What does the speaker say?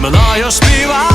Разом зі мною